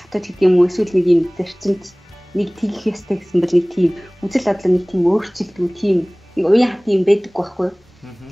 Хатуу гэдэг юм уу эсвэл нэг юм зарчимд нэг тгийх ёстой гэсэн бол нэг тийм үзэл бодлоо нэг тийм өөрчлөлтгүй тийм нэг уян хат юм байдаг байхгүй юу?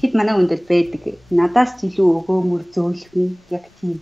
Тэгэд манай хүнд бол байдаг. Надаас ч илүү өгөөмөр зөөлхөн яг тийм.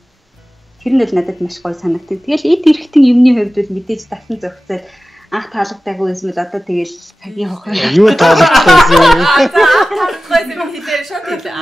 Тэр нь л надад маш гоё санагддаг. Тэгэл эд эрхтэн юмны хувьд бол мэдээж тасан зохицол анх таалагдаагүй юм бол одоо тэгэл цагийн хохоо. Юу таалагдсан юм? Таалагдсан юм хэлээ шууд хэлээ.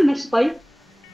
Нь маш гоё.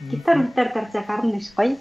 Гитар гитар дарзаа гар нь маш гоё.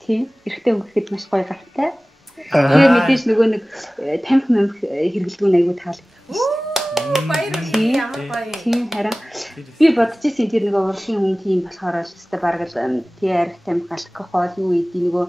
Тийм. Эрэгтэй өнгөхэд маш гоё гартай. Тэгээ мэдээж нөгөө нэг э, тамхи мэмх хэрэглэдэггүй айгуу таалагдсан. Баярлалаа. Ямар гоё. Тийм харин би бодож ирсэн тэр нөгөө урлагийн хүн тийм болохоор л өстой бараг л тий арх тамхи алкогол юу идэв нөгөө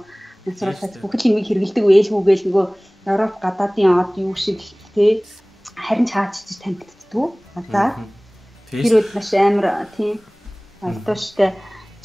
насралцаад бүх юм хэрэгэлдэг ээлгүүгээл нөгөө Европ гадаадын од юу шиг тий харин чаачж танигддгүү. Одоо тэр үед маш амар тий алдууштай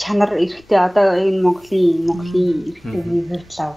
чанар эрэхтэй одоо энэ Монголын Монголын эрэхтэй хүний хувьдлаа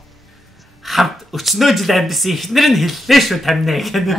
хамт өчнөө жил амьдсан ихнэр нь хэллээ шүү тамина гэх юм.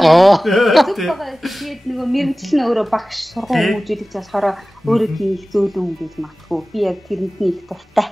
Аа. Тэгээд нөгөө мэрэгчлэн өөрөө багш сургууль хүмүүжүүлэгч болохоор өөрөө тийм их зөөлөн гэж матгүй. Би яг тэрэнд нь их дуртай.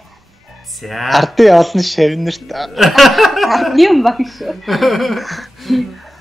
За. Ардын олон шавнарт. Юм багш.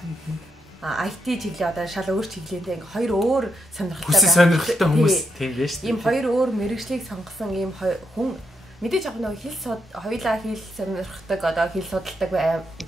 А IT чиглэлээ одоо шал өөр чиглэлтэй ингээ хоёр өөр сонирхолтой Хүсэл сонирхолтой хүмүүс тийм байж шүү. Ийм хоёр өөр мэрэгжлийг сонгосон ийм хүн мэдээж яг нэг хэл сод хоёлаа хэл сонирхдаг одоо хэл судалдаг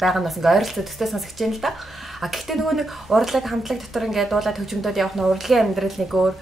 байгаа нь бас ингээ ойролцоо төстэй сонсогч юм л да. А гэхдээ нөгөө нэг урлаг хамтлаг дотор ингээ дуулаад хөгжмөдөд явах нь урлагийн амьдрал нэг өөр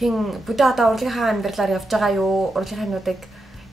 хин бүдэ одоо урлагийнхаа амьдралаар явж байгаа юу? Урлагийн юмнуудыг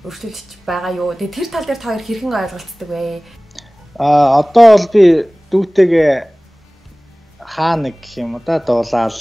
өршлүүлж байгаа юу? Тэгээ тэр тал дээр та хоёр хэрхэн ойлголцдог вэ? А одоо бол би дүүтэйгээ хаа нэг гэх юм уу да дуулаад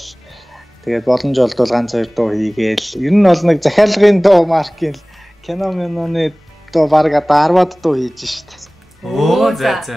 тэгээд боломж олдвол ганц хоёр дуу хийгээл ер нь бол нэг захиалгын дуу маркийн кино миноны дуу баг одоо 10-аад дуу хийж штэ. Оо за за.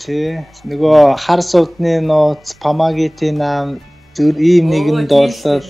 Тэ нөгөө хар сувдны нууц Памагити нам зүр ийм нэгэн дуулал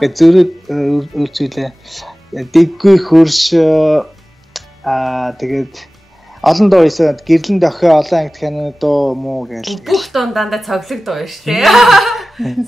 гэ зүрх үйлчлээ дэггүй хөрш аа тэгээд олон дуу ийсэн гэрлэн дохио олон анги киноны дуу муу гээл. Бүх дуу дандаа цоглог дуу шүү дээ.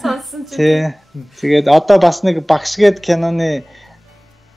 Сонссон чи. Тий. Тэгээд одоо бас нэг багшгээд киноны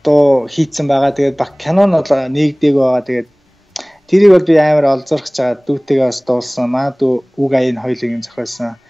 дуу хийцэн байгаа. Тэгээд баг кино нь бол нэгдэг байгаа. Тэгээд тэрийг бол би амар олзорхож байгаа. Дүүтэйгээ бас дуулсан. Маа дүү үг аян хоёулыг юм зохиосон.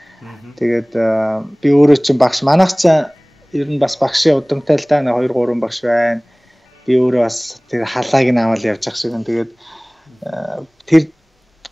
Тэгээд би өөрөө чинь багш манайх чинь ер нь бас багшийн удамтай л да 2 3 багш байна. Би өөрөө бас тэр халааг нь аваад явж ах шиг юм. Тэгээд тэр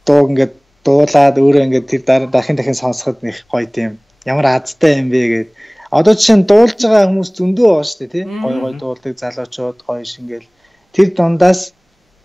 дууг ингээд дуулаад өөрөө ингээд тэр дахин дахин сонсоход нэг гоё тийм ямар азтай юм бэ гэдэг. Одоо жишээ нь дуулж байгаа хүмүүс зөндөө байгаа шүү дээ тий. Гой гой дуулдаг залуучууд гоё шингээл тэр дундаас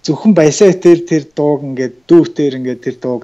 зөвхөн баясаа тэр тэр дууг ингээд дүүтээр ингээд тэр дууг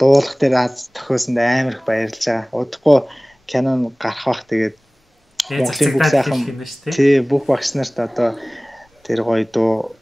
дуулах тэр аз тохиосонд амар их баярлж байгаа. Удахгүй кинон гарах бах тэгээд Монголын бүх сайхан тий бүх багш нарт одоо тэр гоё дуу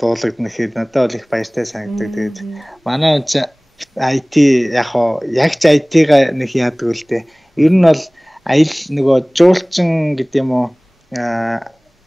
дуулагдана гэхэд надад бол их баяртай санагддаг. Тэгээд манай хүн чинь IT яг хоо яг ч IT-га нэг яадаг л дээ. Ер нь бол аял нөгөө жуулчин гэдэг юм уу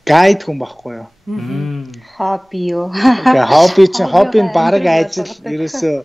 гайд хүн байхгүй юу? Хобби юу? Тэгээ хобби чинь хобби нь баг ажил ерөөсөө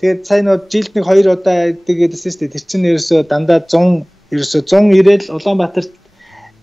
тэгээд сая нөө жилд нэг хоёр удаа гэдэгсэн шүү дээ. Тэр чинь ерөөсөө дандаа 100 ерөөсөө 190 л Улаанбаатарт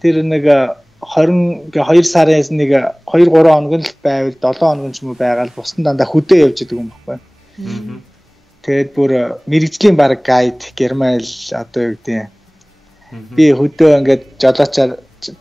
тэр нэг 20 2 сарын нэг 2 3 хоног л байвал 7 хоног ч юм уу байгаад бусдын дандаа хөдөө явж идэг юм баггүй. Тэгээд бүр мэрэгжлийн баг гайд герман одоо юу гэдэг би хөдөө ингээд жолоочоор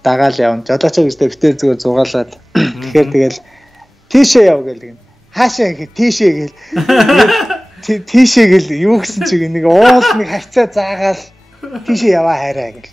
дагаал явна. Жолоочоо гэжтэй битэр зүгээр зугаалаад тэгэхээр тэгэл тийшээ яв гэл гэн. Хаашаа гэх тийшээ гэл. Тийшээ гэл юу гэсэн чиг нэг уул нэг хавцаа заагаал тийшээ яваа хайраа гэл.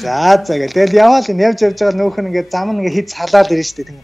За за гэл. Тэгэл яваал энэ явж явж байгаа нөөхөн ингээд зам нь ингээд хит салаад ирнэ шүү дээ.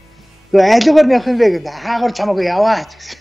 Гэхдээ айлуугаар явах юм бэ гэл. Хаагур чамаагүй яваа ч гэсэн.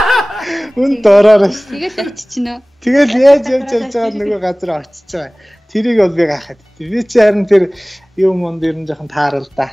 Үн дороор шүү. Тэгэл очичнөө. Тэгэл яаж явж явж байгаа нөгөө газар очиж байгаа. Тэрийг бол би гахаад. Би чи харин тэр юм монд ер нь жоохон таарал да.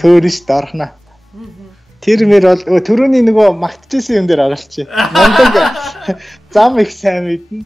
Төөрн ш дорхно. Тэр мэр бол төрөний нөгөө магтчихсэн юм дээр оролцчих. Мондөг зам их сайн мэднэ.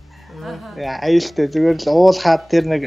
Аюултай зүгээр л уулахад тэр нэг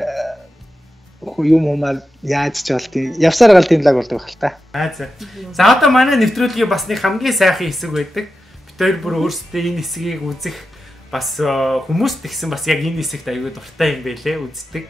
юм юмар яаж ч болтыг явсаар гал тийм лаг болдог хэл та. Аа за. За одоо манай нэвтрүүлгийн бас нэг хамгийн сайхан хэсэг байдаг. Бид хоёр бүр өөрсдөө энэ хэсгийг үзэх бас хүмүүст тэгсэн бас яг энэ хэсэгт аягүй дуртай юм байлээ үздэг.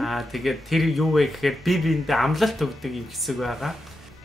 Аа тэгээд тэр юу вэ гэхээр би биэндээ амлалт өгдөг юм хэсэг байгаа.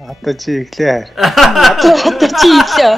Одоо чи иглээ. Одоо чи иглээ.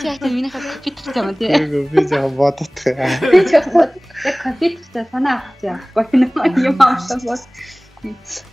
Чи хатаа минийхээ компьютертэй юм тий. Эйгөө би жаа бодох. Би жаа бод. Яг компьютертэй санаа авах жаа. Гохно юм амлах бол.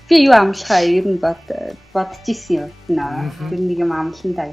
Би юу амлахаа ер нь бод бодож исэн юм байна. Тэр нэг юм амлан даа.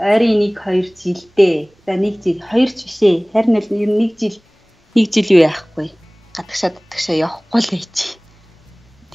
Ойрын 1 2 жилдээ. За 1 жил 2 ч биш ээ. Харин л ер нь 1 жил 1 жил юу яахгүй. Гадагшаа гадагшаа явахгүй л байчих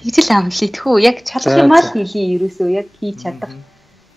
Тэгжил амлаа тэхүү яг чадах юм аа хийлий ерөөсөө яг хийж чадах.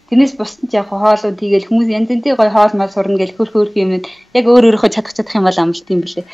Тэрнээс бусдад яг хоолууд хийгээл хүмүүс янз бүрийн гоё хоол мал сурна гэл хөр хөрх юмнууд яг өөр өөрөөхөө чадах чадах юм бол амлалт юм блэ.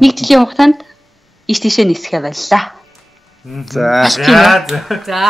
Нэг жилийн хугацаанд иш тийшээ нисэхэ байлаа. За. За.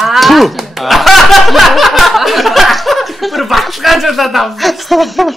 Бүр баталгаажуулаад авсан.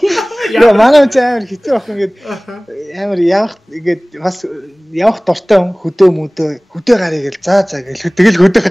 Яа манай ч амар хэцүү байх ингээд амар явах ингээд бас явах дуртай хөдөө мөдөө хөдөө гарыг гэл заа заа гэл тэгэл хөдөө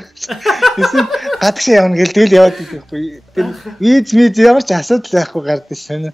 эсвэл гадагшаа явна гэл тэгэл яваад идэх байхгүй. Тэр виз виз ямар ч асуудал байхгүй гардаг шин.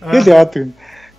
Тэгэл яваад гэнэ.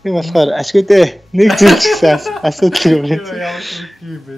Тийм болохоор ашигтэй нэг жил ч гэсэн асуудал юм байна.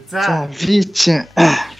За би чи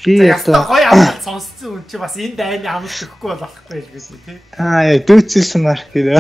би одоо гоё амт сонссон үн чи бас энэ дайны амт өгөхгүй болохгүй л гэсэн тий. Аа яа дүүцэлсэн марк гэдэг.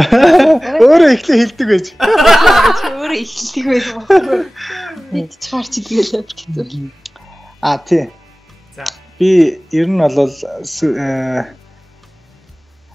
Өөрөө ихлэ хилдэг байж. Өөрөө ихлдэг байж болохгүй. Бид ч гарч идгээл хэвчээ. Аа тий. За би ер нь бол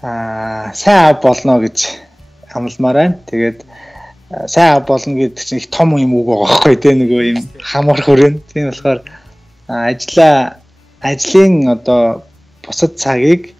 аа сайн болно гэж амлмаар байна. Тэгээд сайн болно гэдэг чинь их том юм үг байгаа байхгүй тий нөгөө юм хамар хөрөн. Тийм болохоор ажлаа ажлын одоо бусад цагийг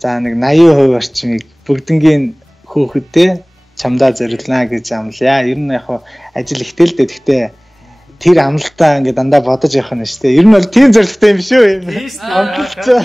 за нэг 80% орчмыг бүгднгийн хөөхөдөө чамдаа зориулна гэж амлая. Ер нь яг ажил ихтэй л дээ. Гэхдээ тэр амлалтаа ингээд дандаа бодож явах нь шүү дээ. Ер нь бол тийм зорилготой юм шүү. Тийм шүү.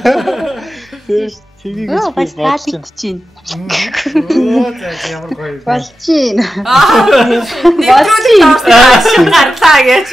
Тийм шүү. Тэрийг би бодож байна. Оо за ямар гоё. Болж байна. Нэвтрүүлэг авсан гарлаа гэж.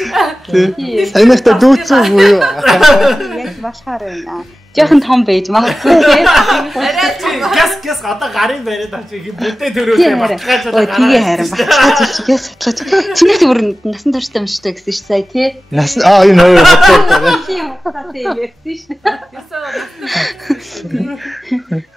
Санийхта дүүцэн буюу. Яг болохоор байна. Жохон том байж магадгүй тийм. Арай Гяс гяс одоо гарын бариад авчих юм бүдэ төрөөсөө батгаж байгаа. Тэгээ харин батгаж чигээс батгаж. Чиний бүр насан турштай юм шүү дээ гэсэн чинь сая тий. Нас аа энэ хоёр батгаж. Тийм хатаатай ярьсан шүү.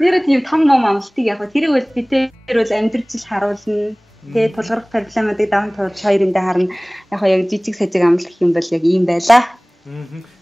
Тэр тийм том ном амлалтыг яг тэрийг бол би тэр бол амьдрал жил харуулна. Тэгээ тулгарх проблемуудыг даван туулж хоёрындаа харна. Яг яг жижиг сажиг амлах юм бол яг ийм байла.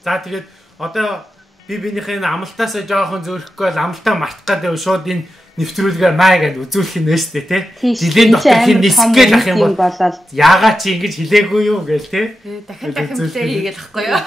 За тэгээд одоо би биенийхээ амлалтаасаа жоохон зөөрөхгүй бол амлалтаа мартах гэдэг шууд энэ нэвтрүүлгээр маа гэж үзүүлэх нь нэ штэ тий. Жилийн дотор хин нисгээл ах юм бол яагаад чи ингэж хэлээгүй юу гээл тий. Дахин дахин плей хийгээл ахгүй юу.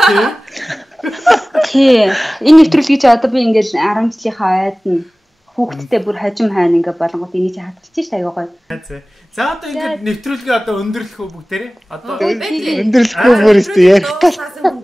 Тий. Энэ нэвтрүүлгийг чи одоо би ингээл 10 жилийнхаа айд нь хүүхдтэй бүр хожим хайна ингээ болонгууд энийг чи хатгалж ш аягаа гоё. За одоо ингээ нэвтрүүлгээ одоо өндөрлөх үү бүгдээрээ? Одоо өндөрлөхгүй бүр өстө яг тал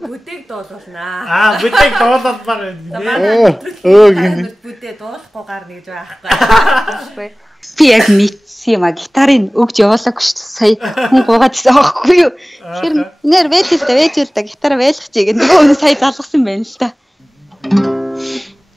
бүдэг дуулуулнаа. Аа бүдэг дуулуулмаар байна. Өө гинэ. Бүдээ дуулахгүй гарна гэж байхгүй. Би яг мэдсэн юм а гитарын өгж явуулаагүй шүү дээ. Сая хүн гуугаад ирсэн аахгүй юу. Тэгэхээр нэр вэжэл та вэжэл та гитар байлгах чи гэх нөгөө хүн сая залгасан байна л та.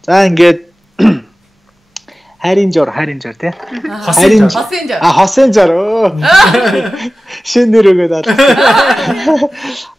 За ингээд хайрын жор хайрын жор тий. Хайрын хосын жор. А хосын жор өө. Шин нэр өгөөд аа.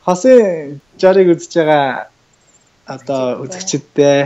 Хосын жорыг үзэж байгаа одоо үзэгчдээ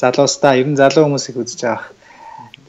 залуустаа ер нь залуу хүмүүс их үзэж байгаа.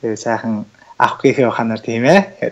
Тэгээ сайхан авах гэхээ ханаар тийм ээ.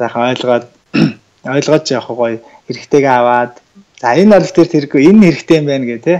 Сайхан ойлгоод ойлгоод явах гоё хэрэгтэйгээ аваад за энэ бол тэр тэргүй энэ хэрэгтэй юм байна гэ тэ.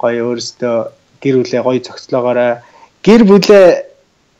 Гоё өөрөөсөө гэр бүлээ гоё цогцлоогоорой. Гэр бүлээ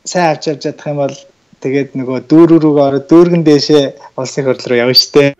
сайн авч явж чадах юм бол тэгээд нөгөө дүүр рүү ороод дүүргэн дээшээ улсын хурл руу явна штэ.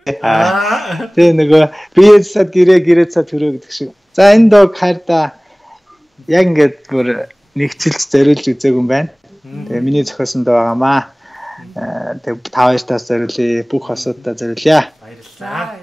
Тэгээ нөгөө бие сад гэрээ гэрээ сад хөрөө гэдэг шиг. За энэ дог хайрда яг ингээд бүр нэгчилж зориулж үзег юм байна. Тэгээ миний зохиосон доо байгаамаа. Тэгээ тав хоёртаас зориулъя, бүх хосуудаа зориулъя. Баярлалаа.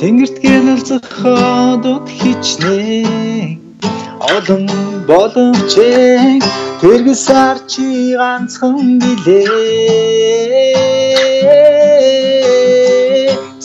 Тэнгэрт гялалцах ходод хичнээн олон боловч тэргсар чи ганцхан билээ.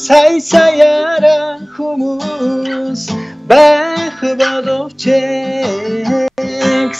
Сая саяра хүмүүс байх боловч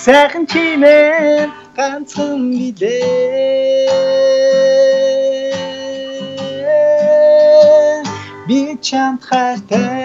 сайхан чимээ ганцхан билээ. Би чамд хайртай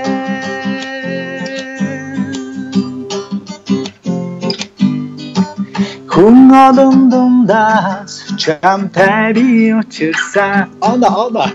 Хүн олон дундаас чамтай би учирсан она она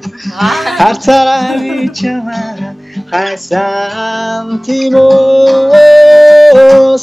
харцаараа би чамаа хайсан тимөө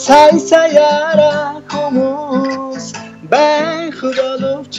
сай саяра хүмүүс байх боловч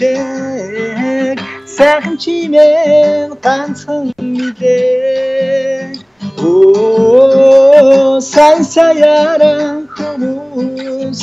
сайхан чимээ ганцхан мэдээ оо сай саяра хүмүүс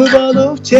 байх боловч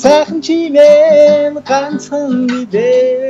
сайхан чимээ ганцхан мэдээ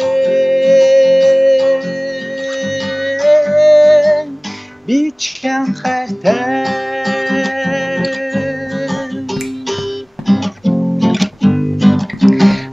би чам хайртай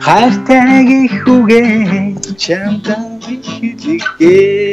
хайртай гих үгээ чамтай хэлэгээ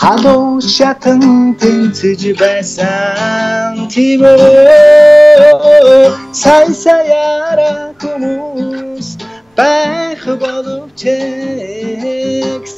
халуун шатан тэнцэж байсан тийм үү сая саяра хүмүүс байх боловч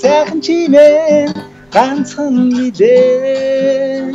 сайхан чимээ ганцхан мэдээ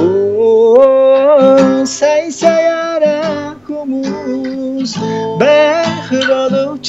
оо сая саяра хүмүүс байх боловч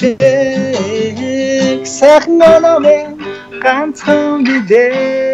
сайхан оноо ганцхан бидээ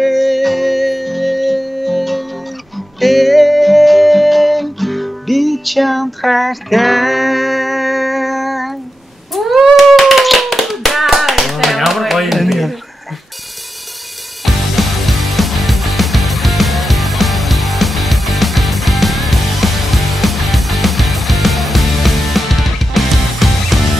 чамд хайртай Уу да Ямар гоё юм бэ?